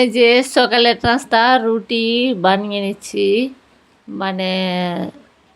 এই যে সকালের নাস্তা, রুটি বানিয়ে নিচ্ছি। মানে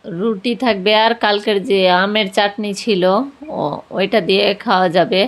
রুটি থাকবে আর কালকের যে আমের চাটনি ছিল, ও, ওইটা দিয়ে খাওয়া যাবে।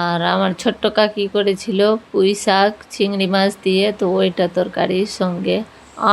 আর আমার ছোট্ট কাকি করেছিল পুঁই শাক, চিংড়ি মাছ দিয়ে, তো ওইটা তরকারির সঙ্গে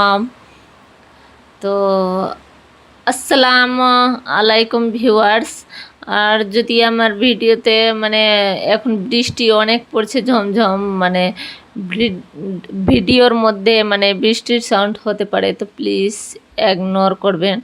আম। তো আসসালামু আলাইকুম ভিউয়ার্স আর যদি আমার ভিডিওতে মানে এখন বৃষ্টি অনেক পড়ছে, ঝমঝম মানে ভিডিওর মধ্যে মানে বৃষ্টির সাউন্ড হতে পারে, তো প্লিজ ইগনোর করবেন।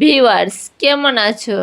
ভিউয়ার্স কেমন আছো?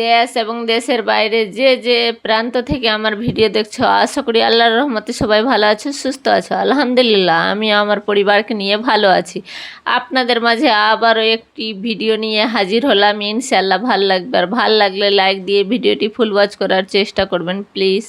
দেশ এবং দেশের বাইরে যে যে প্রান্ত থেকে আমার ভিডিও দেখছ, আশা করি আল্লাহর রহমতে সবাই ভালো আছো, সুস্থ আছো। আলহামদুলিল্লাহ, আমি আমার পরিবারকে নিয়ে ভালো আছি। আপনাদের মাঝে আবারও একটি ভিডিও নিয়ে হাজির হলাম। ইনশাল্লাহ ভালো লাগবে। আর ভালো লাগলে লাইক দিয়ে ভিডিওটি ফুল ওয়াচ করার চেষ্টা করবেন, প্লিজ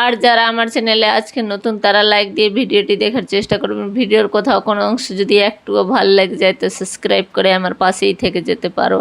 আর যারা আমার চ্যানেলে আজকে নতুন, তারা লাইক দিয়ে ভিডিওটি দেখার চেষ্টা করবেন। ভিডিওর কোথাও কোনো অংশ যদি একটুও ভালো লেগে যায়, তো সাবস্ক্রাইব করে আমার পাশেই থেকে যেতে পারো।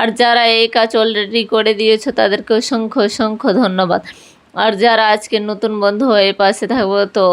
আর যারা এই কাজ অলরেডি করে দিয়েছ তাদেরকে অসংখ্য অসংখ্য ধন্যবাদ। আর যারা আজকে নতুন বন্ধু হয়ে পাশে থাকব, তো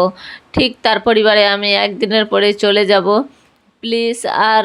ঠিক তার পরিবারে আমি একদিনের পরে চলে যাব। প্লিজ আর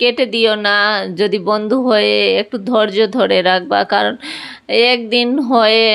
কেটে দিও না, যদি বন্ধু হয়ে একটু ধৈর্য ধরে রাখবা, কারণ একদিন হয়ে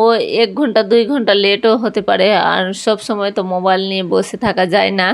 ও এক ঘণ্টা, দুই ঘণ্টা লেটও হতে পারে, আর সব সময় তো মোবাইল নিয়ে বসে থাকা যায় না।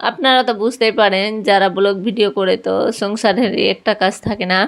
আপনারা তো বুঝতেই পারেন, যারা ব্লগ ভিডিও করে তো সংসারের একটা কাজ থাকে না।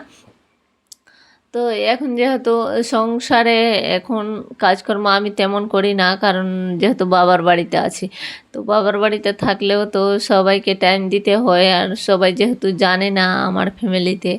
তো এখন যেহেতু সংসারে এখন কাজকর্ম আমি তেমন করি না, কারণ যেহেতু বাবার বাড়িতে আছি। তো বাবার বাড়িতে থাকলেও তো সবাইকে টাইম দিতে হয়, আর সবাই যেহেতু জানে না আমার ফ্যামিলিতে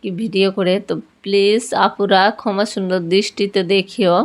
কি ভিডিও করে, তো প্লিজ আপুরা ক্ষমা সুন্দর দৃষ্টিতে দেখিও।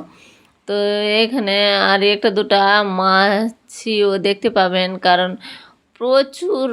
তো এখানে আর একটা দুটা মাছিও দেখতে পাবেন, কারণ প্রচুর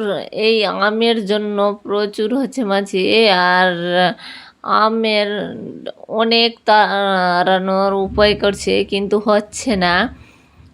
এই আমের জন্য প্রচুর হচ্ছে মাছি আর আমের অনেক তাড়ানোর উপায় করছে, কিন্তু হচ্ছে না।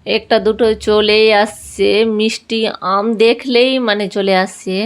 একটা দুটো চলেই আসছে, মিষ্টি আম দেখলেই মানে চলে আসছে।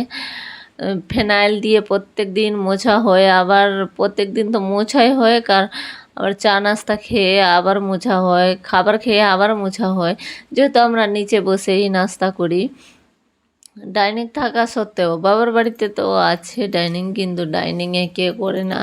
ফেনাইল দিয়ে প্রত্যেক দিন মোছা হয়, আবার প্রত্যেক দিন তো মোছাই হয়, কার আবার চা নাস্তা খেয়ে আবার মোছা হয়, খাবার খেয়ে আবার মোছা হয়। যেহেতু আমরা নিচে বসেই নাস্তা করি। ডাইনিং থাকা সত্ত্বেও, বাবার বাড়িতে তো আছে ডাইনিং কিন্তু ডাইনিংয়ে কে করে না,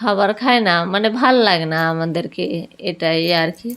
খাবার খায় না মানে ভালো লাগে না আমাদেরকে এটাই আর কি।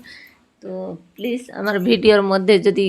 তো প্লিজ আমার ভিডিওর মধ্যে যদি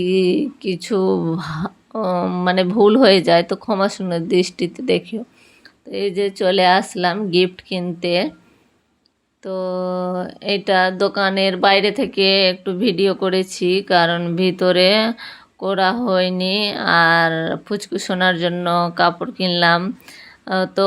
কিছু মানে ভুল হয়ে যায় তো ক্ষমা সুন্দর দৃষ্টিতে দেখিও। তো এই যে চলে আসলাম গিফট কিনতে। তো এটা দোকানের বাইরে থেকে একটু ভিডিও করেছি, কারণ ভিতরে করা হয়নি। আর ফুচকু শোনার জন্য কাপড় কিনলাম। তো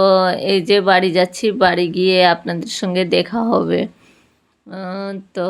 এই যে বাড়ি যাচ্ছি, বাড়ি গিয়ে আপনাদের সঙ্গে দেখা হবে। তো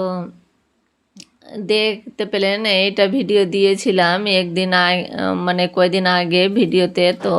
দেখতে পেলেন, এইটা ভিডিও দিয়েছিলাম একদিন মানে কয়দিন আগে ভিডিওতে। তো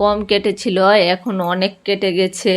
কম কেটেছিল, এখন অনেক কেটে গেছে।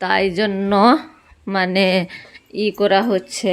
তাই জন্য মানে ই করা হচ্ছে।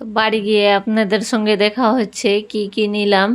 তো বাড়ি গিয়ে আপনাদের সঙ্গে দেখা হচ্ছে, কি কি নিলাম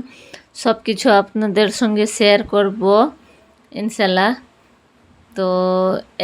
সব কিছু আপনাদের সঙ্গে শেয়ার করব ইনশাল্লাহ তো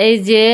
এই যে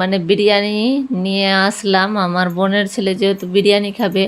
মানে বিরিয়ানি নিয়ে আসলাম, আমার বোনের ছেলে যেহেতু বিরিয়ানি খাবে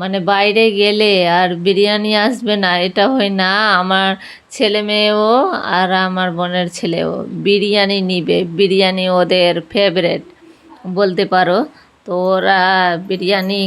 মানে বাইরে গেলে আর বিরিয়ানি আসবে না, এটা হয় না, আমার ছেলে মেয়েও আর আমার বোনের ছেলেও, বিরিয়ানি নিবে, বিরিয়ানি ওদের ফেভারেট বলতে পারো। তো ওরা বিরিয়ানি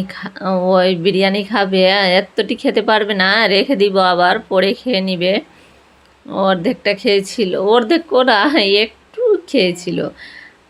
ওই বিরিয়ানি খাবে এতটি খেতে পারবে না, রেখে দিব আবার, পরে খেয়ে নিবে। অর্ধেকটা খেয়েছিল, অর্ধেক ওরা একটু খেয়েছিল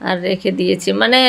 আর রেখে দিয়েছি। মানে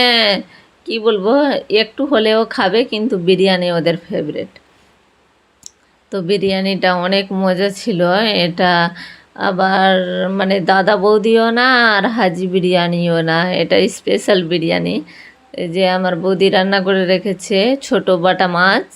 কি বলব, একটু হলেও খাবে, কিন্তু বিরিয়ানি ওদের ফেভারেট তো বিরিয়ানিটা অনেক মজা ছিল, এটা আবার মানে দাদা বৌদিও না, আর হাজি বিরিয়ানিও না, এটা স্পেশাল বিরিয়ানি। যে আমার বৌদি রান্না করে রেখেছে ছোট বাটা মাছ,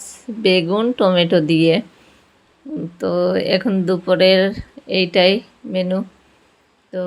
বেগুন, টমেটো দিয়ে। তো এখন দুপুরের এইটাই মেনু। তো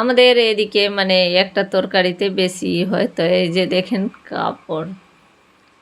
আমাদের এদিকে মানে একটা তরকারিতে বেশি হয়। তো এই যে দেখেন কাপড়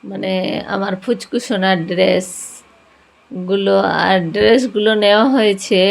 মানে আমার ফুচকু সোনার ড্রেসগুলো, আর ড্রেসগুলো নেওয়া হয়েছে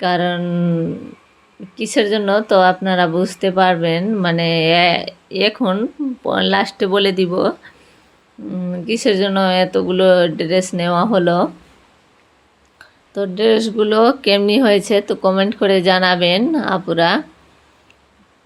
কারণ কিসের জন্য? তো আপনারা বুঝতে পারবেন মানে এখন লাস্টে বলে দিব কিসের জন্য এতগুলো ড্রেস নেওয়া হলো। তো ড্রেসগুলো কেমনি হয়েছে তো কমেন্ট করে জানাবেন আপুরা।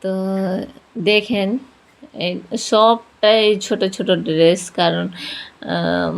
তো দেখেন, এই সবটাই ছোট ছোট ড্রেস, কারণ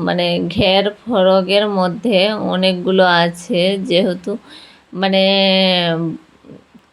মানে ঘের ফরকের মধ্যে অনেকগুলো আছে, যেহেতু মানে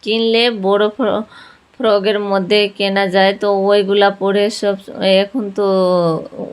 কিনলে বড় ফ্র- ফ্রকের মধ্যে কেনা যায়। তো ওইগুলা পরে সব, এখন তো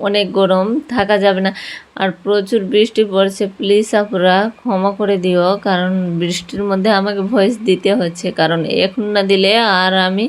অনেক গরম, থাকা যাবে না। আর প্রচুর বৃষ্টি পড়ছে প্লিজ আপুরা ক্ষমা করে দিও, কারণ বৃষ্টির মধ্যে আমাকে ভয়েস দিতে হচ্ছে। কারণ এখন না দিলে আর আমি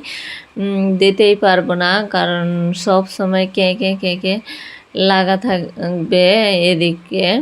দিতেই পারব না। কারণ সব সময় কে কে কে কে লাগা থাকবে এদিকে।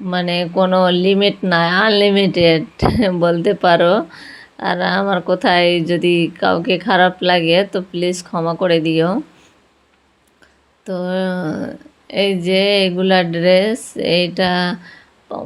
মানে কোনো লিমিট নাই আনলিমিটেড বলতে পারো। আর আমার কোথায় যদি কাউকে খারাপ লাগে, তো প্লিজ ক্ষমা করে দিও। তো, এই যে এগুলা ড্রেস এইটা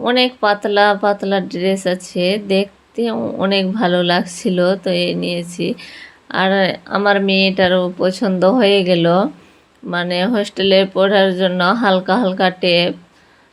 অনেক পাতলা পাতলা ড্রেস আছে। দেখতে অনেক ভালো লাগছিল, তো এই নিয়েছি। আর আমার মেয়েটারও পছন্দ হয়ে গেল। মানে হোস্টেলে পড়ার জন্য হালকা হালকা টেপ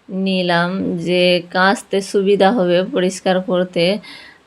নিলাম যে কাচতে সুবিধা হবে পরিষ্কার করতে।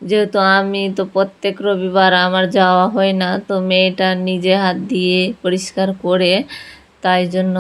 যেহেতু আমি তো প্রত্যেক রবিবার আমার যাওয়া হয় না, তো মেয়েটা নিজে হাত দিয়ে পরিষ্কার করে তাই জন্য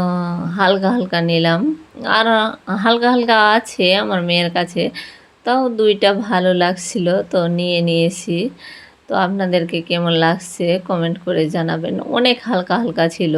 হালকা হালকা নিলাম। আর হালকা হালকা আছে আমার মেয়ের কাছে, তাও দুইটা ভালো লাগছিল, তো নিয়ে নিয়েছি। তো আপনাদেরকে কেমন লাগছে কমেন্ট করে জানাবেন। অনেক হালকা হালকা ছিল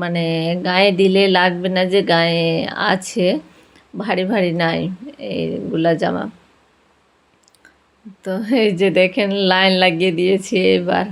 মানে গায়ে দিলে লাগবে না যে গায়ে আছে, ভারী ভারী নাই এইগুলা জামা। তো এই যে দেখেন, লাইন লাগিয়ে দিয়েছি এবার।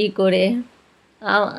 ই করে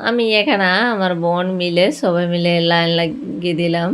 আমি এখানে আমার বোন মিলে সবাই মিলে লাইন লাগিয়ে দিলাম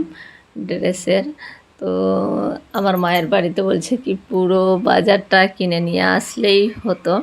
ড্রেসের। তো আমার মায়ের বাড়িতে বলছে কি, পুরো বাজারটা কিনে নিয়ে আসলেই হতো।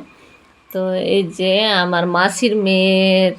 তো এই যে আমার মাসির মেয়ের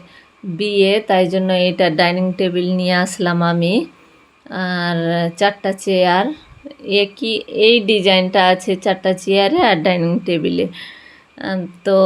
বিয়ে, তাই জন্য এটা ডাইনিং টেবিল নিয়ে আসলাম আমি। আর চারটা চেয়ার একই এই ডিজাইনটা আছে চারটা চেয়ারে আর ডাইনিং টেবিলে। তো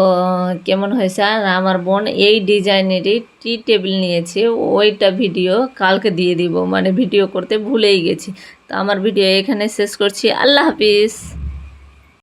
কেমন হয়েছে? আর আমার বোন এই ডিজাইনেরই টি টেবিল নিয়েছে, ওইটা ভিডিও কালকে দিয়ে দিব। মানে ভিডিও করতে ভুলেই গেছি। তো আমার ভিডিও এখানে শেষ করছি। আল্লাহ হাফিজ।